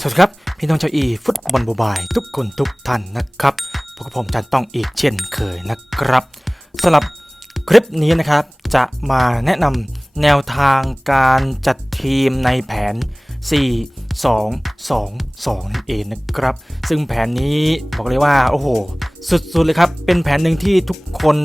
สวัสดีครับ พี่น้องชาวอีฟุตบอลโบบายทุกคนทุกท่านนะครับพวกบผมจันต้องอีกเช่นเคยนะครับสำหรับคลิปนี้นะครับ จะมาแนะนำแนวทางการจัดทีมในแผน 4 2 2 2นั่นเองนะครับ ซึ่งแผนนี้บอกเลยว่าโอ้โห สุดๆเลยครับ เป็นแผนหนึ่งที่ทุกคน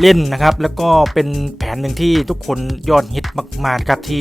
เล่นนะครับ แล้วก็เป็นแผนหนึ่งที่ทุกคนยอดฮิตมากๆครับที่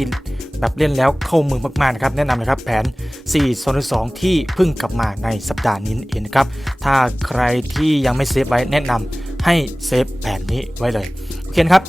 แบบเล่นแล้วเข้ามือมากๆนะครับแนะนำนะครับแผน4 2 2ที่เพิ่งกลับมาในสัปดาห์นี้เองนะครับถ้าใครที่ยังไม่เซฟไว้แนะนำให้เซฟแผนนี้ไว้เลยโอเคครับ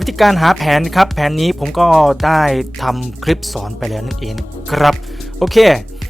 วิธีการหาแผนครับแผนนี้ผมก็ได้ทำคลิปสอนไปแล้วนั่นเองครับโอเค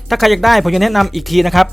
ถ้าใครอยากได้ผมจะแนะนำอีกทีนะครับ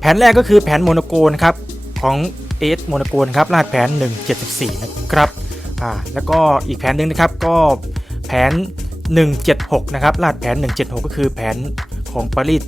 แผนแรกก็คือแผนโมโนโกนะครับของเอสโมโนโกนะครับรหัสแผน 174 นะครับอ่าแล้วก็อีกแผนหนึ่งนะครับก็แผน 176 นะครับรหัสแผน 176 ก็คือแผนของปารีส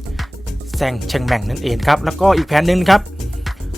แซงเชงแมงนั่นเองครับ แล้วก็อีกแผนหนึ่งครับ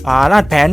อ่ารหัสแผน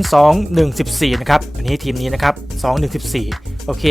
2114 นะครับ อันนี้ทีมนี้นะครับ 2114 โอเค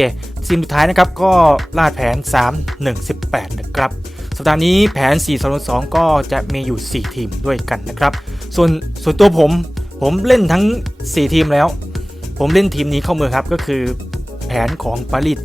ทีมสุดท้ายนะครับก็รหัสแผน 3118 นะครับสัปดาห์นี้แผน 4-2-2 ก็จะมีอยู่ 4 ทีมด้วยกันนะครับ ส่วนส่วนตัวผม ผมเล่นทั้ง 4 ทีมแล้ว ผมเล่นทีมนี้เข้ามือครับ ก็คือแผนของปารีส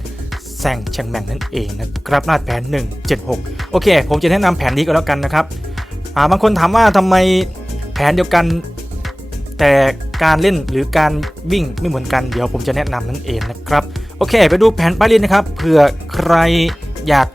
แซงเชียงแมงนั่นเองนะครับหน้าแผน 176 โอเค ผมจะแนะนำแผนนี้ก็แล้วกันนะครับอ่าบางคนถามว่าทำไมแผนเดียวกันแต่การเล่นหรือการวิ่งไม่เหมือนกันเดี๋ยวผมจะแนะนำนั่นเองนะครับโอเค ไปดูแผนปารีสนะครับเผื่อใครอยาก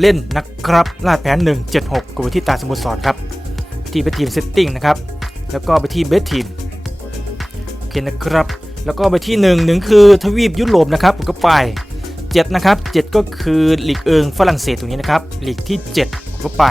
เล่นนะครับลาดแผน 176กดไปที่ตาสมุทรสอนครับที่ไปทีมเซตติ้งนะครับแล้วก็ไปที่เบสทีมโอเคนะครับ แล้วก็ไปที่1นึ่งคือทวีปยุโรปนะครับผมก็ไป 7 นะครับ 7 ก็คือลีกเอิงฝรั่งเศสตรงนี้นะครับลีกที่7ก็ไป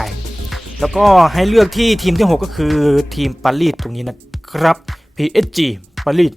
แล้วก็ให้เลือกที่ทีมที่ 6 ก็คือทีมปารีสตรงนี้นะครับ PSG ปารีส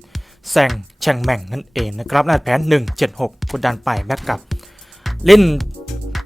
แซงแชงแมงนั่นเองนะครับลาแผน 176 กดดันไปแบ็กกลับ เล่น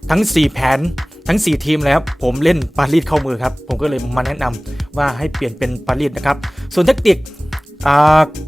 ทั้ง 4 แผนทั้ง 4 ทีมแล้วผมเล่นปารีสเข้ามือครับ ผมก็เลยมาแนะนำว่าให้เปลี่ยนเป็นปารีสนะครับ ส่วนแทคติก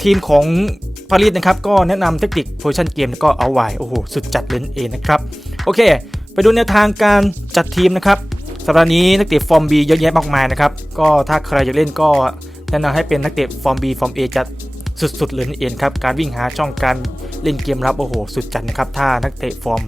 ทีมของ ปารีสนะครับก็แนะนำแทคติกโพชั่นเกมก็เอาไว้โอ้โหสุดจัดเล่นเองนะครับโอเค ไปดูแนวทางการจัดทีมนะครับสัปดาห์นี้นักเตะฟอร์ม B เยอะแยะมากมายนะครับก็ถ้าใครจะเล่นก็แนะนำให้เป็นนักเตะฟอร์ม B ฟอร์ม A จะสุดๆเลยนั่นเองครับการวิ่งหาช่องการเล่นเกมรับโอ้โหสุดจัดนะครับถ้านักเตะฟอร์ม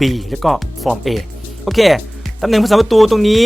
B แล้วก็ฟอร์ม A โอเคตำแหน่งผู้สาประตูตรงนี้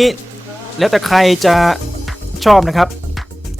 แล้วแต่ใครจะชอบนะครับ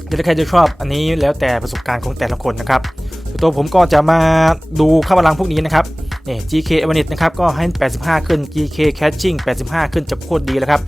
แล้วแต่ใครจะชอบอันนี้แล้วแต่ประสบการณ์ของแต่ละคนนะครับ ตัวผมก็จะมาดูข้าวลังพวกนี้นะครับนี่ GK e v a n i t นะครับก็ให้ 85 ขึ้น GK Catching 85 ขึ้นจะโคตรดีแล้วครับ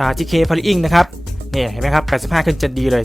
อ่า GK Parrying นะครับนี่เห็นไหมครับ 85 ขึ้นจะดีเลย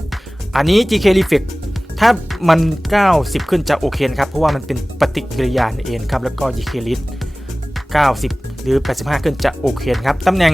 อันนี้ GK Reflect ถ้ามัน 90 ขึ้นจะโอเคนะครับ เพราะว่ามันเป็นปฏิกิริยาเองครับ แล้วก็ GK Lit 90 หรือ 85 ขึ้นจะโอเคครับตำแหน่ง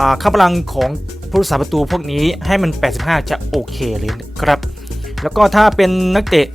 อ่าค่าพลังของผู้รักษาประตูพวกนี้ให้มัน 85 จะโอเคเลยครับ แล้วก็ถ้าเป็นนักเตะ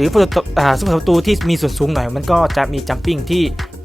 รือผู้อ่าผู้รักษาประตูที่มีส่วนสูงหน่อย มันก็จะมีจัมปิ้งที่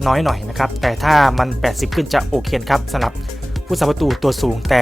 น้อยหน่อยนะครับ แต่ถ้ามัน 80 ขึ้นจะโอเคครับสำหรับผู้รักษาประตูตัวสูง แต่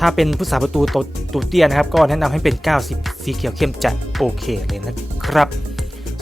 ถ้าเป็นผู้รักษาประตูตัวตัวเตี้ยนะครับ ก็แนะนำให้เป็น 90 สีเขียวเข้มจะโอเคเลยนะครับ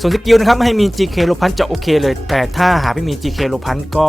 ส่วนสกิลนะครับให้มี GK โลพันจะโอเคเลย แต่ถ้าหาไม่มี GK โลพันก็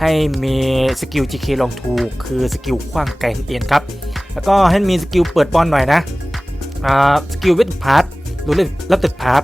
ให้มีสกิล GK ลองทูคือสกิลขว้างไกลนั่นครับ แล้วก็ให้มีสกิลเปิดบอลหน่อยนะสกิลเวทพาร์ทหรือรับตึกพาร์ท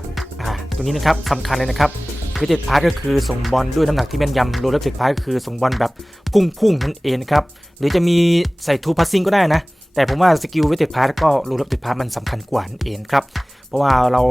ตัวนี้นะครับสำคัญเลยนะครับเวทพาร์ทก็คือส่งบอลด้วยน้ำหนักที่แม่นยำโรรับตึกพาร์ทก็คือส่งบอลแบบพุ่งๆนั่นเองนะครับหรือจะมีใส่ทูพัสซิ่งก็ได้นะ แต่ผมว่าสกิลเวทพาร์ทก็โรรับตึกพาร์ทมันสำคัญกว่านั่นเองครับเพราะว่าเรา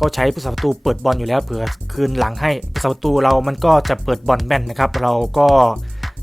ก็ใช้ผู้สาประตูเปิดบอลอยู่แล้วเผื่อคืนหลังให้ผู้สาประตูเรามันก็จะเปิดบอลแม่นนะครับ เราก็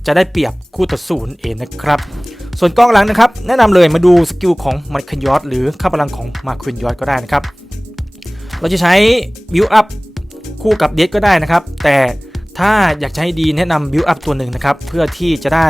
จะได้เปรียบคู่ต่อศูนย์เองนะครับส่วนกองหลังนะครับ แนะนำเลยมาดูสกิลของมาร์คินยอสหรือค่าพลังของมาร์คินยอสก็ได้นะครับ เราจะใช้บิวอัพคู่กับเดสก็ได้นะครับ แต่ถ้าอยากใช้ดีแนะนำบิวอัพตัวหนึ่งนะครับ เพื่อที่จะได้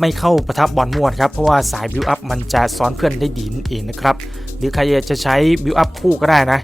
ไม่เข้าประทับบอลมั่วนครับ เพราะว่าสายบิวอัพมันจะซ้อนเพื่อนได้ดีนั่นเองนะครับ หรือใครจะใช้บิวอัพคู่ก็ได้นะ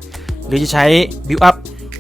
หรือจะใช้บิวอัพ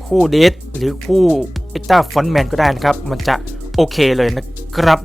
คู่เดทหรือคู่เอ็กต้าฟอนแมนก็ได้นะครับ มันจะโอเคเลยนะครับ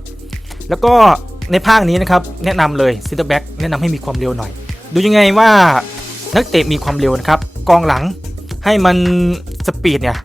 แล้วก็ในภาคนี้นะครับ แนะนำเลยซินเตอร์แบ็กแนะนำให้มีความเร็วหน่อย ดูยังไงว่านักเตะมีความเร็วนะครับ กองหลัง ให้มันสปีดเนี่ย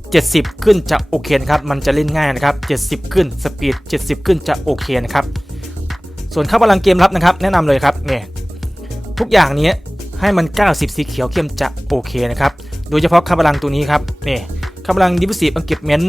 70 ขึ้นจะโอเคนะครับ มันจะเล่นง่ายนะครับ 70 ขึ้นสปีด 70 ขึ้นจะโอเคนะครับ ส่วนค่าพลังเกมรับนะครับ แนะนำเลยครับเนี่ยทุกอย่างนี้ให้มัน 90 สีเขียวเข้มจะโอเคนะครับ โดยเฉพาะค่าพลังตัวนี้ครับนี่ค่าพลังดิฟ u ซีฟอังก็บเมน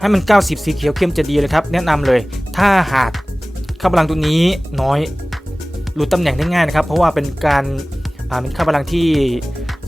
ให้มัน 90 สีเขียวเข้มจะดีเลยครับ แนะนำเลย ถ้าหากค่าพลังตัวนี้น้อยหลุดตำแหน่งได้ง่ายนะครับ เพราะว่าเป็นการอ่าเป็นค่าพลังที่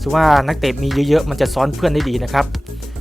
ถือว่านักเตะมีเยอะๆ มันจะซ้อนเพื่อนได้ดีนะครับ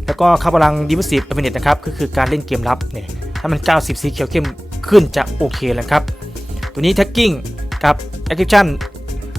แล้วก็ค่าพลังดิฟ u ซีฟอัเมเนตนะครับ ก็คือการเล่นเกมรับเนี่ย ถ้ามัน 90 สีเขียวเข้มขึ้นจะโอเคแล้วครับ ตัวนี้แท็กกิ้งกับ Activation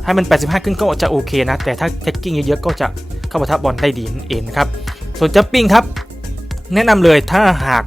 ให้มัน 85 ขึ้นก็จะโอเคนะ แต่ถ้าแท็กกิ้งเยอะๆ ก็จะเข้าปะทะบอลได้ดีนั่นเองนะครับ ส่วนจัมปิ้งครับ แนะนำเลยถ้าหาก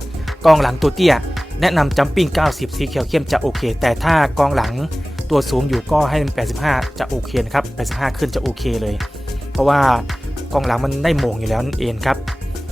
กองหลังตัวเตี้ย แนะนำจัมปิ้ง 90 สีเขียวเข้มจะโอเค แต่ถ้ากองหลังตัวสูงอยู่ก็ให้มัน 85 จะโอเคนะครับ 85 ขึ้นจะโอเคเลย เพราะว่ากองหลังมันได้โมงอยู่แล้วนั่นเองครับ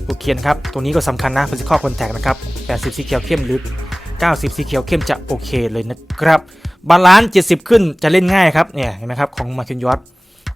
โอเคนะครับตัวนี้ก็สำคัญนะ physical contact นะครับ80สีเขียวเข้มหรือ 90สีเขียวเข้มจะโอเคเลยนะครับบาลานซ์70 ขึ้นจะเล่นง่ายครับเนี่ยเห็นไหมครับของมาคินยอด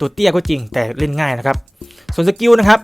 ตัวเตี้ยก็จริงแต่เล่นง่ายนะครับ ส่วนสกิลนะครับ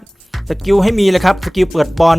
สกิลให้มีเลยครับสกิลเปิดบอล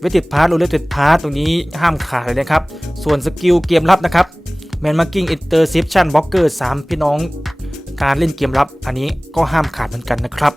เวทิดพาร์ตโรเลติดพาร์ตตรงนี้ห้ามขาดเลยนะครับ ส่วนสกิลเกมรับนะครับแมนมาร์กิ้งอินเตอร์เซปชันบล็อกเกอร์สามพี่น้อง การเล่นเกมรับอันนี้ก็ห้ามขาดเหมือนกันนะครับ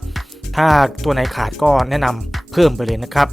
ถ้าตัวไหนขาดก็แนะนำเพิ่มไปเลยนะครับ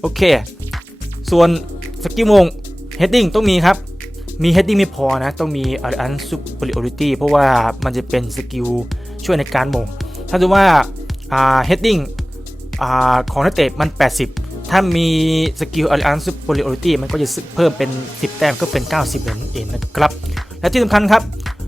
โอเค ส่วนสกิลมงเฮดดิ้งต้องมีครับ มี heading ไม่พอนะ ต้องมี a n superiority เพราะว่ามันจะเป็นสกิลช่วยในการมง ถ้าดูว่าอ่า heading ของนักเตะมัน 80 ถ้ามีสกิล a n superiority มันก็จะเพิ่มเป็น 10 แต้มก็เป็น 90นั่นเองนะครับ และที่สำคัญครับ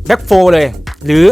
back four เลย หรือ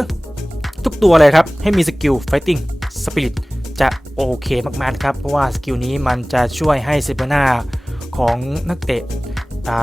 ทุกตัวเลยครับ ให้มีสกิล fighting spirit จะโอเคมากๆครับ เพราะว่าสกิลนี้มันจะช่วยให้เซปนาของนักเตะ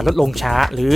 ลดลงช้า หรือ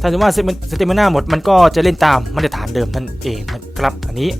ถ้าสมมติว่าสเตมิน่าหมดมันก็จะเล่นตามมาตรฐานเดิมนั่นเองนะครับ อันนี้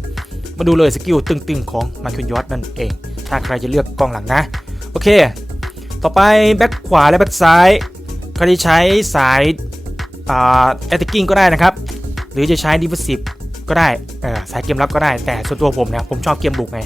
มาดูเลยสกิลตึงๆ ของมาคินยอดนั่นเอง ถ้าใครจะเลือกกองหลังนะ โอเค ต่อไปแบ็คขวาและแบ็คซ้ายใครจะใช้สายแอตติกิ้งก็ได้นะครับ หรือจะใช้ดิฟซีฟ ก็ได้สายเกมรับก็ได้ แต่ส่วนตัวผมนะผมชอบเกมบุกไง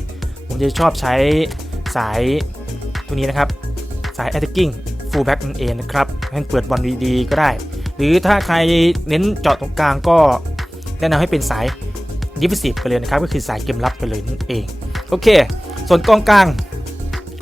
ผมจะชอบใช้สายตัวนี้นะครับ สาย attacking full back นั่นเองนะครับให้เปิดบอลดีๆก็ได้ หรือถ้าใครเน้นเจาะตรงกลางก็แนะนำให้เป็นสาย defensive ไปเลยนะครับ ก็คือสายเกมรับไปเลยนั่นเอง โอเค ส่วนกองกลาง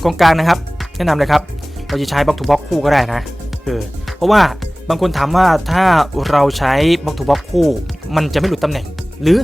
กองกลางนะครับ แนะนำเลยครับ เราจะใช้บล็อกทูบล็อกคู่ก็ได้นะเออเพราะว่าบางคนถามว่าถ้าเราใช้บล็อกทูบล็อกคู่ มันจะไม่หลุดตำแหน่ง หรือ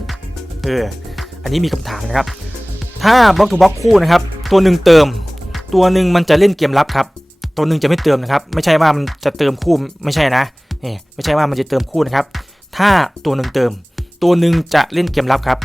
เอออันนี้มีคำถามนะครับ ถ้าบล็อกทูบล็อกคู่นะครับ ตัวหนึ่งเติม ตัวหนึ่งมันจะเล่นเกมรับครับ ตัวหนึ่งจะไม่เติมนะครับ ไม่ใช่ว่ามันจะเติมคู่ไม่ใช่นะนี่ไม่ใช่ว่ามันจะเติมคู่นะครับ ถ้าตัวหนึ่งเติม ตัวหนึ่งจะเล่นเกมรับครับ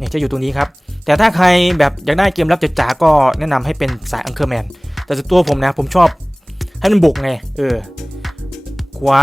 นี่จะอยู่ตรงนี้ครับ แต่ถ้าใครแบบอยากได้เกมรับจ๋าก็แนะนำให้เป็นสายอังเคอร์แมนแต่ตัวผมนะผมชอบให้มันบุกไงเออขวา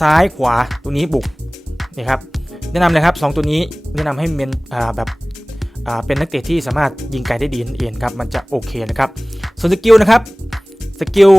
ซ้ายขวาตัวนี้บุกนี่ครับ แนะนำเลยครับสองตัวนี้แนะนำให้เป็นแบบเป็นนักเตะที่สามารถยิงไกลได้ดีนั่นเองครับมันจะโอเคนะครับ ส่วนสกิลนะครับสกิล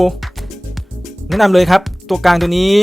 แนะนำเลยครับ ตัวกลางตัวนี้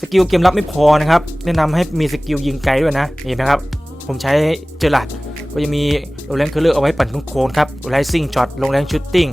สกิลเกมรับไม่พอนะครับ แนะนำให้มีสกิลยิงไกลด้วยนะเห็นไหมครับ ผมใช้เจอร์ลัดก็จะมีโรแลนเคอร์เลอร์เอาไว้ปั่นโค้งๆครับไลซิ่งช็อตลงแรงชูตติ้ง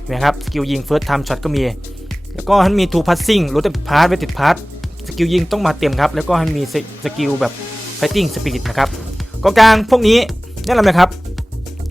เห็นไหมครับสกิลยิงเฟิร์สไทม์ช็อตก็มี แล้วก็ให้มีทูพัสซิ่งรถติดพาร์ทเวติดพาร์ทสกิลยิงต้องมาเต็มครับ แล้วก็ให้มีสกิลแบบ ไฟติ้งสปิริตนะครับกองกลางพวกนี้แนะนำเลยครับ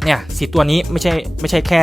เนี่ยสีตัวนี้ไม่ใช่ไม่ใช่แค่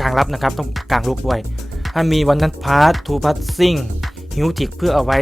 กลางรับนะครับต้องกลางลูกด้วย ถ้ามีวันนั้นพาร์ททูพัสซิ่งฮิวติกเพื่อเอาไว้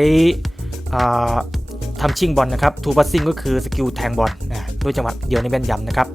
ทำชิงบอลนะครับทูพัสซิ่งก็คือสกิลแทงบอลนะด้วยจังหวะเดียวในแม่นยำนะครับ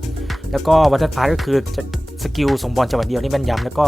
แล้วก็วันนั้นพาร์ทก็คือจะสกิลส่งบอลจังหวะเดียวในแม่นยำแล้วก็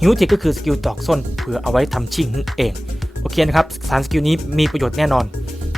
ฮิวติกก็คือสกิลตอกส้นเพื่อเอาไว้ทำชิงเองโอเคนะครับสารสกิลนี้มีประโยชน์แน่นอน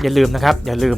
อย่าลืมนะครับอย่าลืม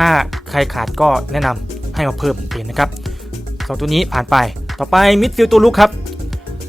ถ้าใครขาดก็แนะนำให้มาเพิ่มเองนะครับสองตัวนี้ผ่านไปต่อไปมิดฟิลด์ตัวลุกครับ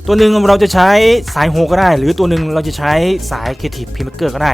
ตัวหนึ่งเราจะใช้สายโฮก็ได้ หรือตัวหนึ่งเราจะใช้สายเคทีฟพิมเกอร์ก็ได้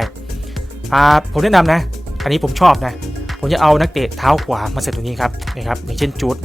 ผมแนะนำนะ อันนี้ผมชอบนะ ผมจะเอานักเตะเท้าขวามาใส่ตัวนี้ครับนี่ครับอย่างเช่นจูด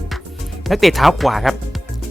นักเตะเท้าขวาครับ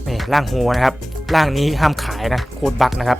นี่ล่างโฮนะครับล่างนี้ห้ามขายนะโคดบักนะครับ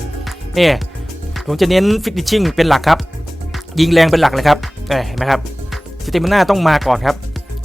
นี่ผมจะเน้นฟิตติชิ่งเป็นหลักครับ ยิงแรงเป็นหลักเลยครับเห็นไหมครับ สเตมิน่าต้องมาก่อนครับ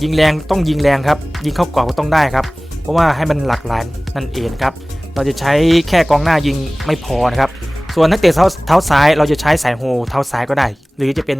ยิงแรงต้องยิงแรงครับ ยิงเข้ากรอบก็ต้องได้ครับ เพราะว่าให้มันหลากหลายนั่นเองครับ เราจะใช้แค่กองหน้ายิงไม่พอนะครับ ส่วนนักเตะเท้าเท้าซ้ายเราจะใช้สายโฮเท้าซ้ายก็ได้ หรือจะเป็น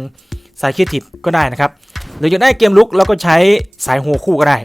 สายคิดทิปก็ได้นะครับ หรือจะได้เกมลุกแล้วก็ใช้สายหัวคู่ก็ได้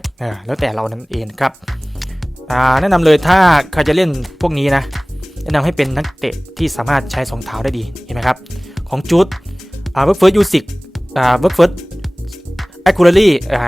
แล้วแต่เรานั่นเองครับแนะนำเลยถ้าใครจะเล่นพวกนี้นะ แนะนำให้เป็นนักเตะที่สามารถใช้สองเท้าได้ดีเห็นไหมครับ ของจูดอ่าเวิร์กเฟิร์สยูสิกเวิร์กเฟิร์ส แอคคูเรลี่อ่า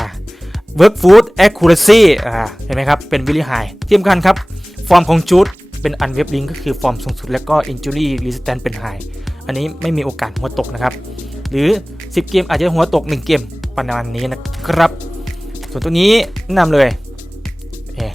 เวิร์กฟูดแอคคูเรซี่อ่าเห็นไหมครับ เป็นวิลลี่ไฮที่สำคัญครับ ฟอร์มของจูดเป็นอันเว็บลิงก็คือฟอร์มสูงสุด แล้วก็อินจูรี่รีสแตนเป็นไฮอันนี้ไม่มีโอกาสหัวตกนะครับ หรือ 10 เกมอาจจะหัวตก 1 เกมประมาณนี้นะครับ ส่วนตัวนี้แนะนำเลยเออ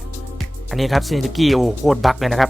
อันนี้ครับซินิกี้โอ้โคตรบักเลยนะครับ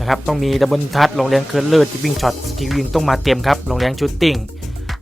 นะครับ ต้องมีดับเบิลทัชลงแรงเคิร์เลอร์ที่วิ่งช็อตที่วิ่งต้องมาเต็มครับลงแรงชูตติ้ง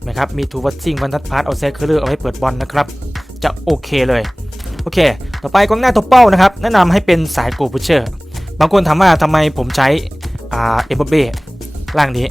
นะครับ มีทูวัตซิ่งวันทัชพาร์ตเอาแซคเคิร์ลเลอร์เอาไว้เปิดบอลนะครับ จะโอเคเลย โอเค ต่อไปกองหน้าตัวเป้านะครับ แนะนำให้เป็นสายโกพุชเชอร์ บางคนถามว่าทำไมผมใช้อ่าเอ็มเบ้ร่างนี้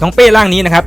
น้องเป้ร่างนี้นะครับ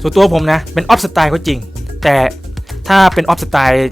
ส่วนตัวผมนะ เป็นออฟสไตล์ก็จริง แต่ถ้าเป็นออฟสไตล์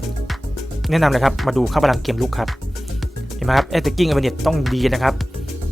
แนะนำเลยครับ มาดูข้าพลังเกมลุกครับ เห็นไหมครับเอตกิ้งอเวเนตต้องดีนะครับ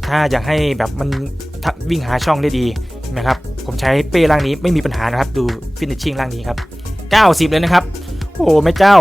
ถ้าอยากให้แบบมันวิ่งหาช่องได้ดีเห็นไหมครับ ผมใช้เป้ร่างนี้ไม่มีปัญหานะครับ ดูฟินิชชิ่งร่างนี้ครับ 90 เลยนะครับ โอ้แม่เจ้า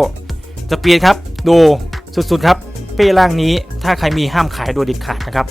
สปีดครับ ดูสุดๆครับ เป้ร่างนี้ถ้าใครมีห้ามขายโดยเด็ดขาดนะครับ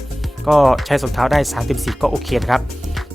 ก็ใช้สองเท้าได้3เต็มก็โอเคนะครับ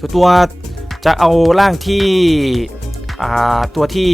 ส่วนตัวจะเอาร่างที่ตัวที่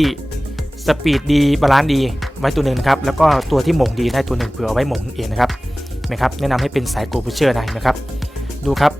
สปีดดีบาลานซ์ดีไว้ตัวหนึ่งนะครับ แล้วก็ตัวที่หม่งดีได้ตัวหนึ่งเผื่อไว้หม่งเองนะครับนะครับแนะนำให้เป็นสายโกลพุชเชอร์นะครับ ดูครับ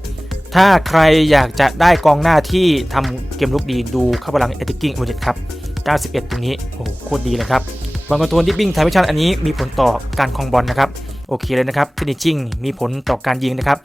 ถ้าใครอยากจะได้กองหน้าที่ทำเกมลุกดีดูเข้าพลังเอติกิ้งโอเดครับ 91 ตรงนี้โอ้โหโคตรดีเลยครับบอลคอนโทรลที่บิ้งไทวิชันอันนี้มีผลต่อการคลองบอลนะครับโอเคเลยนะครับฟินิชชิ่งมีผลต่อการยิงนะครับ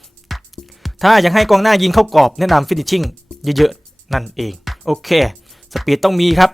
ถ้าอยากให้กองหน้ายิงเข้ากรอบแนะนำฟินิชชิ่งเยอะๆ นั่นเอง โอเค สปีดต้องมีครับ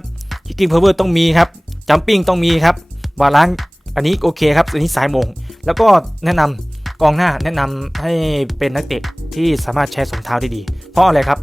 คิกกิ้งเพอร์เวอร์ต้องมีครับจัมปิ้งต้องมีครับบาลานซ์อันนี้โอเคครับอันนี้สายมง แล้วก็แนะนำ กองหน้าแนะนำให้เป็นนักเตะที่สามารถใช้สองเท้าได้ดี เพราะอะไรครับ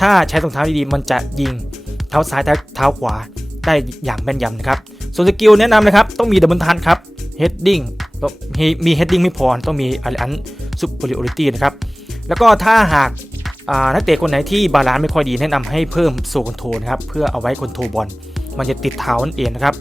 ถ้าใช้สองเท้าดีๆมันจะยิงเท้าซ้ายเท้าขวาได้อย่างแม่นยำนะครับ ส่วนสกิลแนะนำนะครับ ต้องมีดับเบิลทันครับเฮดดิ้งต้องมีเฮดดิ้งไม่พอต้องมีอะไรอันซุปเปอร์ลิโอริตี้นะครับ แล้วก็ถ้าหากนักเตะคนไหนที่บาลานซ์ไม่ค่อยดีแนะนำให้เพิ่มโซคอนโทรนะครับ เพื่อเอาไว้คอนโทรบอลมันจะติดเท้านั่นเองนะครับ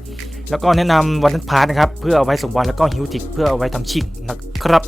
แล้วก็แนะนำวันทันพาร์ทนะครับ เพื่อเอาไว้ส่งบอลแล้วก็ฮิวติกเพื่อเอาไว้ทำชิ่งนะครับ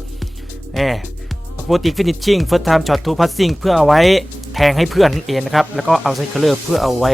เอโปรติกฟินิชชิ่งเฟิร์สไทม์ช็อตทูพัสซิ่งเพื่อเอาไว้แทงให้เพื่อนนั่นเองนะครับ แล้วก็เอาไซเคิลเลอร์เพื่อเอาไว้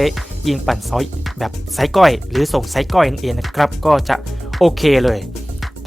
ยิงปั่นซอยแบบไซก้อย หรือส่งไซก้อยนั่นเองนะครับ ก็จะโอเคเลย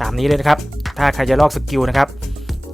ตามนี้เลยนะครับ ถ้าใครจะลอกสกิลนะครับ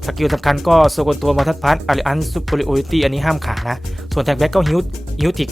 สกิลสำคัญก็โซกนตัวมอทัสพาร์ตอาริอันซูเปอร์โอริตี้อันนี้ห้ามขาดนะ ส่วนแท็กแบ็กก็ฮิวฮิวติก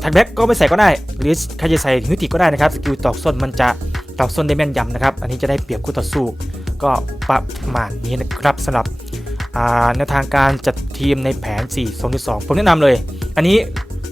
แท็กแบ็กก็ไม่ใส่ก็ได้ หรือใครจะใส่ฮิวติกก็ได้นะครับ สกิลตอกส้นมันจะ ตอกส้นได้แม่นยำนะครับ อันนี้จะได้เปรียบคู่ต่อสู้ ก็ประมาณนี้นะครับสำหรับอ่าในทางการจัดทีมในแผน 4 2 2 ผมแนะนำเลย อันนี้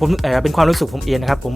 ผมเเป็นความรู้สึกผมเองนะครับ ผม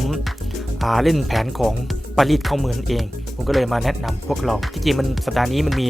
เล่นแผนของปารีสเข้าเมืองนั่นเอง ผมก็เลยมาแนะนำพวกเรา ที่จริงมันสัปดาห์นี้มันมี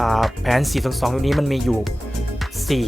อ่าแผน 4 2 2 ตรงนี้มันมีอยู่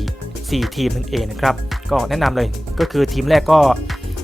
4 4 ทีมนั่นเองนะครับ ก็แนะนำเลยก็คือทีมแรกก็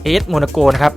เอสโมนาโกนะครับ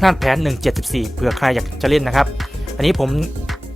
หน้าแผน 174เผื่อใครอยากจะเล่นนะครับ อันนี้ผม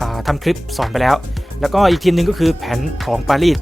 อ่าทำคลิปสอนไปแล้ว แล้วก็อีกทีมหนึ่งก็คือแผนของปารีส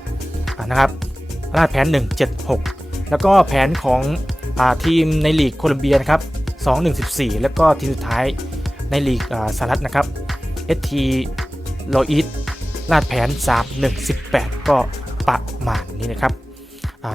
นะครับลาดแผน 176 แล้วก็แผนของอทีมในลีกโคลัมเบียนะครับ2114 แล้วก็ทีมสุดท้ายในลีกสหรัฐนะครับ ST โลอิสลาดแผน 3 1 18 ก็ประมาณนี้นะครับ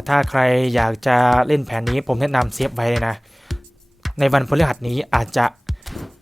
ถ้าใครอยากจะเล่นแผนนี้ผมแนะนำเซฟไว้เลยนะ ในวันพฤหัสนี้อาจจะ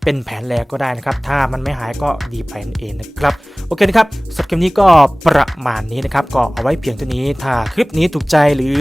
เป็นแผนแรกก็ได้นะครับ ถ้ามันไม่หายก็ดีไปนั่นเองนะครับ โอเคนะครับสำหรับคลิปนี้ก็ประมาณนี้นะครับ ก็เอาไว้เพียงเท่านี้ ถ้าคลิปนี้ถูกใจหรือ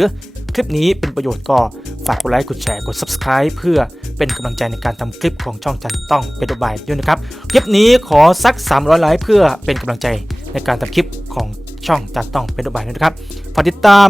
คลิปนี้เป็นประโยชน์ก็ฝากกดไลค์ กดแชร์ กด subscribe เพื่อเป็นกำลังใจในการทำคลิปของช่องจันต้องเป็นตัวบายด้วยนะครับ คลิปนี้ขอสัก 300 ไลค์เพื่อเป็นกำลังใจในการทำคลิปของช่องจันต้องเป็นตัวบายด้วยนะครับฝากติดตาม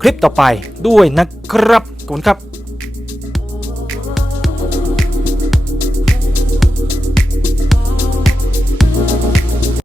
คลิปต่อไปด้วยนะครับขอบคุณครับ